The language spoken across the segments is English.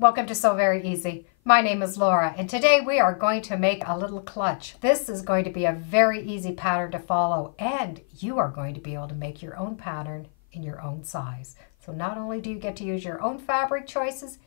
Welcome to Sew Very Easy. My name is Laura and today we are going to make a little clutch. This is going to be a very easy pattern to follow and you are going to be able to make your own pattern in your own size. So not only do you get to use your own fabric choices,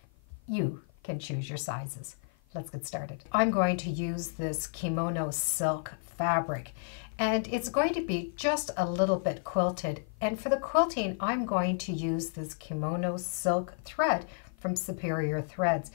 you can choose your sizes. Let's get started. I'm going to use this kimono silk fabric and it's going to be just a little bit quilted. And for the quilting, I'm going to use this kimono silk thread from Superior Threads.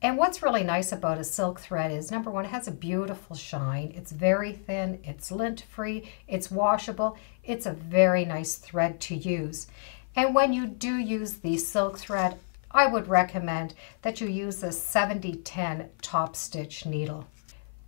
And what's really nice about a silk thread is number one, it has a beautiful shine. It's very thin, it's lint free, it's washable. It's a very nice thread to use. And when you do use the silk thread, I would recommend that you use a 70-10 top stitch needle.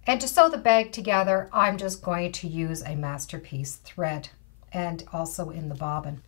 And to sew the bag together, I'm just going to use a masterpiece thread and also in the bobbin.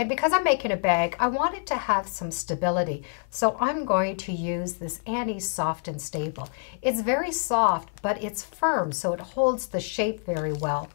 And because I'm making a bag, I want it to have some stability. So I'm going to use this Annie's Soft and Stable. It's very soft, but it's firm, so it holds the shape very well.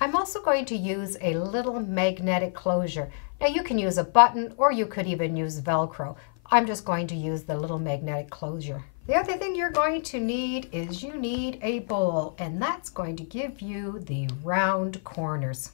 I'm also going to use a little magnetic closure. Now you can use a button or you could even use Velcro. I'm just going to use the little magnetic closure. The other thing you're going to need is you need a bowl and that's going to give you the round corners.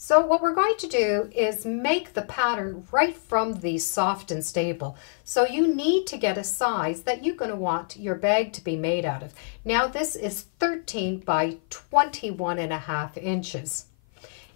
So what we're going to do is make the pattern right from the soft and stable. So you need to get a size that you're going to want your bag to be made out of. Now this is 13 by 21 and a half inches.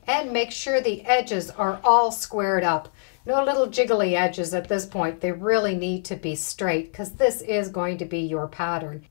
And make sure the edges are all squared up. No little jiggly edges at this point. They really need to be straight because this is going to be your pattern.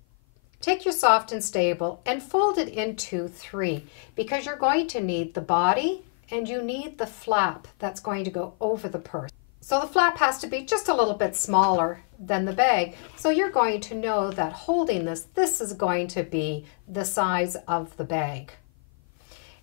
Take your soft and stable and fold it into three because you're going to need the body, and you need the flap that's going to go over the purse. So the flap has to be just a little bit smaller than the bag. So you're going to know that holding this, this is going to be the size of the bag.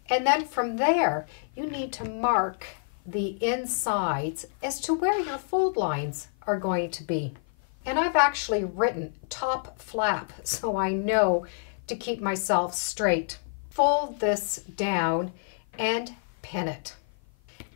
And then from there, you need to mark the insides as to where your fold lines are going to be. And I've actually written top flap so I know to keep myself straight. Fold this down and pin it.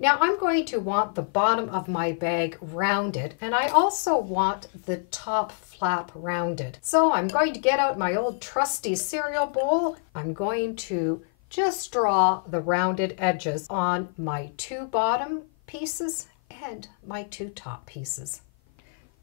Now I'm going to want the bottom of my bag rounded and I also want the top flap rounded. So I'm going to get out my old trusty cereal bowl. I'm going to just draw the rounded edges on my two bottom pieces and my two top pieces.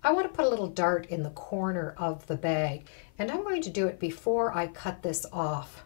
I want to put a little dart in the corner of the bag and I'm going to do it before I cut this off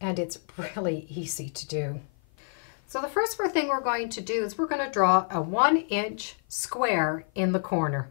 and it's really easy to do. So the first thing we're going to do is we're going to draw a one inch square in the corner.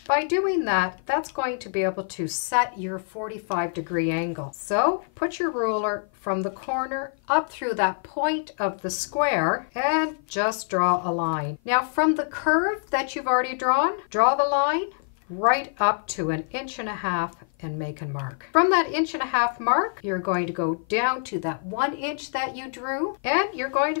By doing that, that's going to be able to set your 45 degree angle. So put your ruler from the corner up through that point of the square and just draw a line. Now from the curve that you've already drawn, draw the line right up to an inch and a half and make a mark. From that inch and a half mark, you're going to go down to that one inch that you drew, and you're going to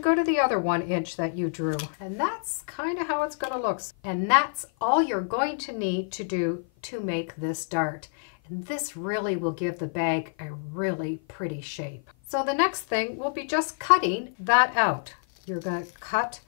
go to the other one inch that you drew. And that's kind of how it's going to look. And that's all you're going to need to do to make this dart. And this really will give the bag a really pretty shape. So the next thing will be just cutting that out. You're going to cut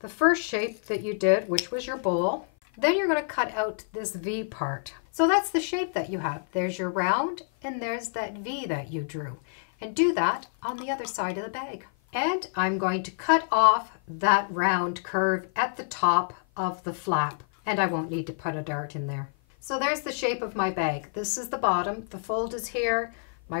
the first shape that you did, which was your bowl. Then you're going to cut out this V part. So that's the shape that you have. There's your round and there's that V that you drew. And do that on the other side of the bag. And I'm going to cut off that round curve at the top of the flap. And I won't need to put a dart in there. So there's the shape of my bag. This is the bottom. The fold is here. My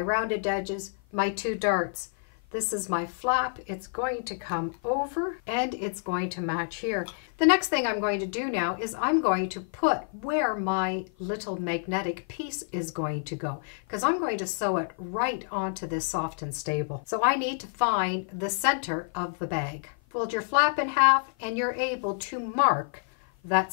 rounded edges, my two darts. This is my flap. It's going to come over and it's going to match here. The next thing I'm going to do now is I'm going to put where my little magnetic piece is going to go because I'm going to sew it right onto this soft and stable. So I need to find the center of the bag. Fold your flap in half and you're able to mark that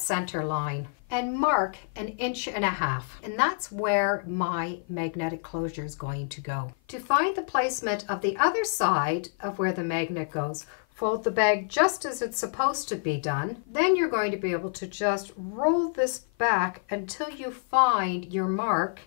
center line and mark an inch and a half. And that's where my magnetic closure is going to go. To find the placement of the other side of where the magnet goes, fold the bag just as it's supposed to be done. Then you're going to be able to just roll this back until you find your mark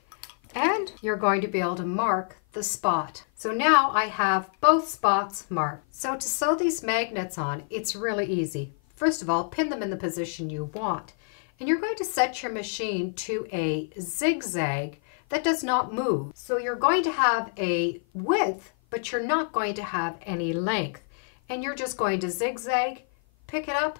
and you're going to be able to mark the spot. So now I have both spots marked. So to sew these magnets on, it's really easy. First of all, pin them in the position you want. And you're going to set your machine to a zigzag that does not move. So you're going to have a width, but you're not going to have any length. And you're just going to zigzag, pick it up,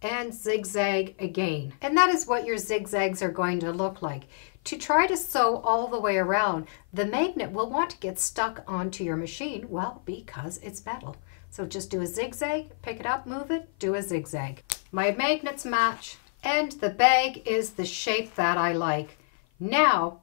and zigzag again. And that is what your zigzags are going to look like. To try to sew all the way around, the magnet will want to get stuck onto your machine, well, because it's metal. So just do a zigzag, pick it up, move it, do a zigzag. My magnets match, and the bag is the shape that I like. Now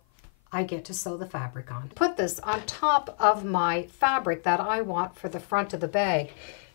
I get to sew the fabric on. Put this on top of my fabric that I want for the front of the bag.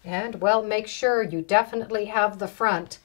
And well, make sure you definitely have the front.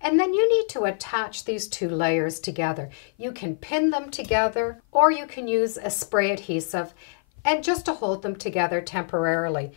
And then you need to attach these two layers together. You can pin them together or you can use a spray adhesive and just to hold them together temporarily.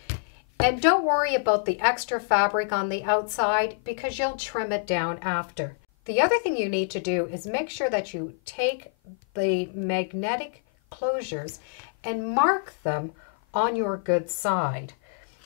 And don't worry about the extra fabric on the outside because you'll trim it down after. The other thing you need to do is make sure that you take the magnetic closures and mark them on your good side.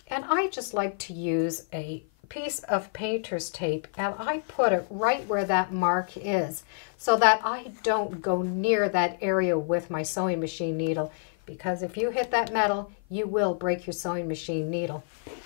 And I just like to use a piece of painter's tape and I put it right where that mark is so that I don't go near that area with my sewing machine needle because if you hit that metal, you will break your sewing machine needle.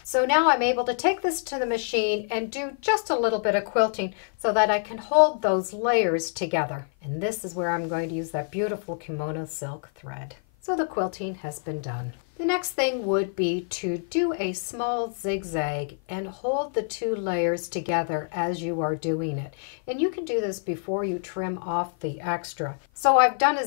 So now I'm able to take this to the machine and do just a little bit of quilting so that I can hold those layers together. And this is where I'm going to use that beautiful kimono silk thread. So the quilting has been done. The next thing would be to do a small zigzag and hold the two layers together as you are doing it. And you can do this before you trim off the extra. So I've done a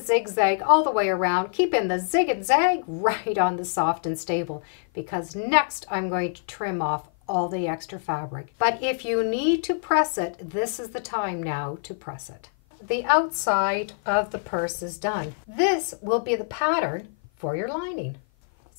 zigzag all the way around, keeping the zig and zag right on the soft and stable because next I'm going to trim off all the extra fabric. But if you need to press it, this is the time now to press it. The outside of the purse is done. This will be the pattern for your lining.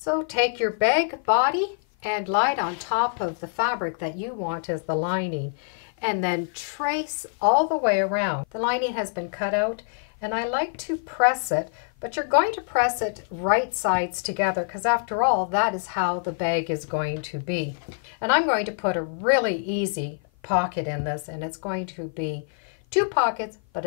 So take your bag body and lie it on top of the fabric that you want as the lining and then trace all the way around. The lining has been cut out and I like to press it, but you're going to press it right sides together because after all, that is how the bag is going to be. And I'm going to put a really easy pocket in this and it's going to be two pockets, but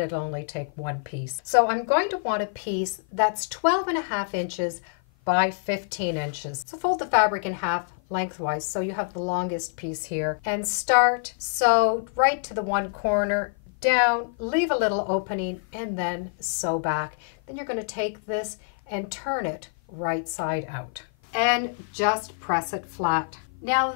it'll only take one piece. So I'm going to want a piece that's 12 and a half inches by 15 inches. So fold the fabric in half lengthwise so you have the longest piece here. And start sew right to the one corner down leave a little opening and then sew back. Then you're going to take this and turn it right side out. And just press it flat. Now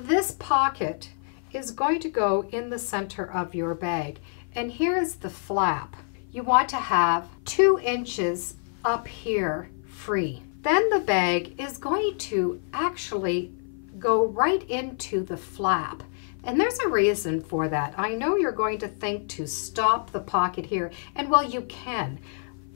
this pocket is going to go in the center of your bag. And here's the flap. You want to have two inches up here free then the bag is going to actually go right into the flap. And there's a reason for that. I know you're going to think to stop the pocket here, and well, you can.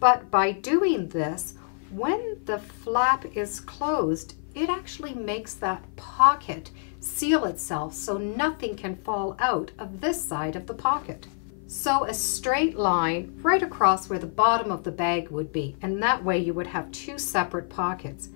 But by doing this, when the flap is closed, it actually makes that pocket seal itself so nothing can fall out of this side of the pocket. Sew a straight line right across where the bottom of the bag would be, and that way you would have two separate pockets.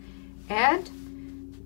And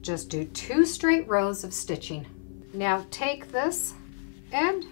just do two straight rows of stitching. Now take this and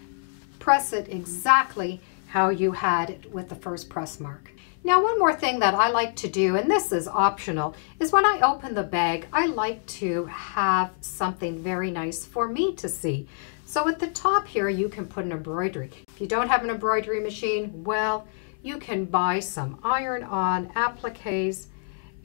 press it exactly how you had it with the first press mark. Now one more thing that I like to do, and this is optional, is when I open the bag, I like to have something very nice for me to see. So at the top here, you can put an embroidery. You don't have an embroidery machine, well, you can buy some iron-on appliques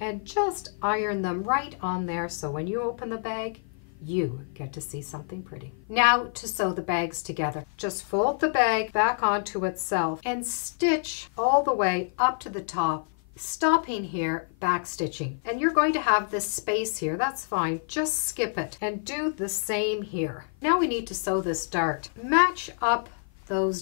and just iron them right on there so when you open the bag, you get to see something pretty. Now to sew the bags together. Just fold the bag back onto itself and stitch all the way up to the top stopping here, back stitching. And you're going to have this space here, that's fine, just skip it and do the same here. Now we need to sew this dart. Match up those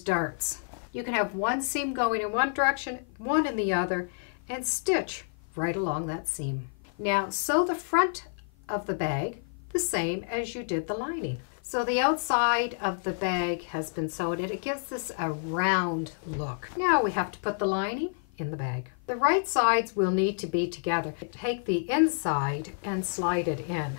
darts. You can have one seam going in one direction, one in the other, and stitch right along that seam. Now sew the front of the bag the same as you did the lining. So the outside of the bag has been sewed and it gives this a round look. Now we have to put the lining in the bag. The right sides will need to be together. Take the inside and slide it in.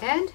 And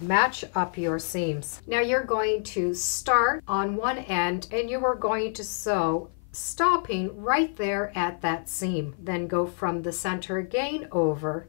match up your seams. Now you're going to start on one end and you are going to sew stopping right there at that seam. Then go from the center again over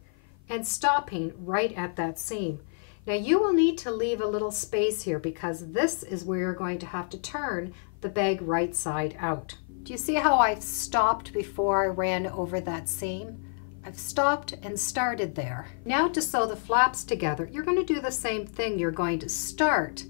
and stopping right at that seam. Now you will need to leave a little space here because this is where you're going to have to turn the bag right side out. Do you see how I stopped before I ran over that seam? I've stopped and started there. Now to sew the flaps together, you're going to do the same thing. You're going to start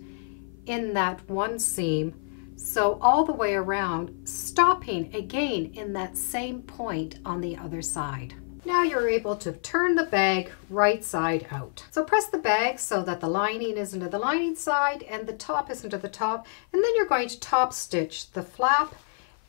in that one seam, sew all the way around, stopping again in that same point on the other side. Now you're able to turn the bag right side out. So press the bag so that the lining is into the lining side and the top is into the top. And then you're going to top stitch the flap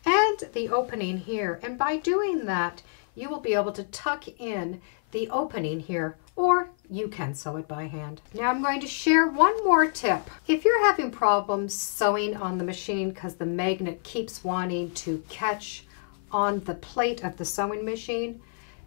and the opening here. And by doing that, you will be able to tuck in the opening here or you can sew it by hand. Now I'm going to share one more tip. If you're having problems sewing on the machine because the magnet keeps wanting to catch on the plate of the sewing machine,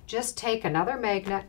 just take another magnet,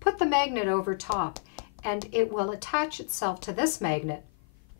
put the magnet over top, and it will attach itself to this magnet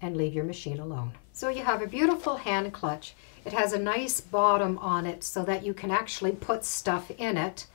and leave your machine alone. So you have a beautiful hand clutch. It has a nice bottom on it so that you can actually put stuff in it.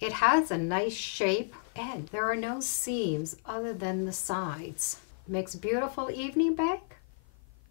It has a nice shape and there are no seams other than the sides. Makes a beautiful evening bag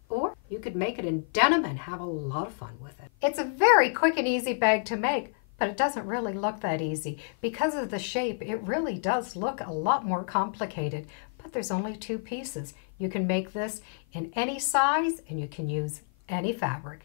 or you could make it in denim and have a lot of fun with it. It's a very quick and easy bag to make, but it doesn't really look that easy. Because of the shape, it really does look a lot more complicated, but there's only two pieces. You can make this in any size and you can use any fabric.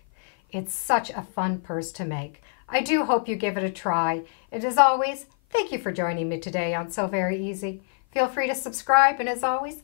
It's such a fun purse to make. I do hope you give it a try. And as always, thank you for joining me today on Sew Very Easy. Feel free to subscribe and as always,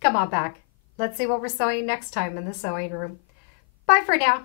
come on back. Let's see what we're sewing next time in the sewing room. Bye for now.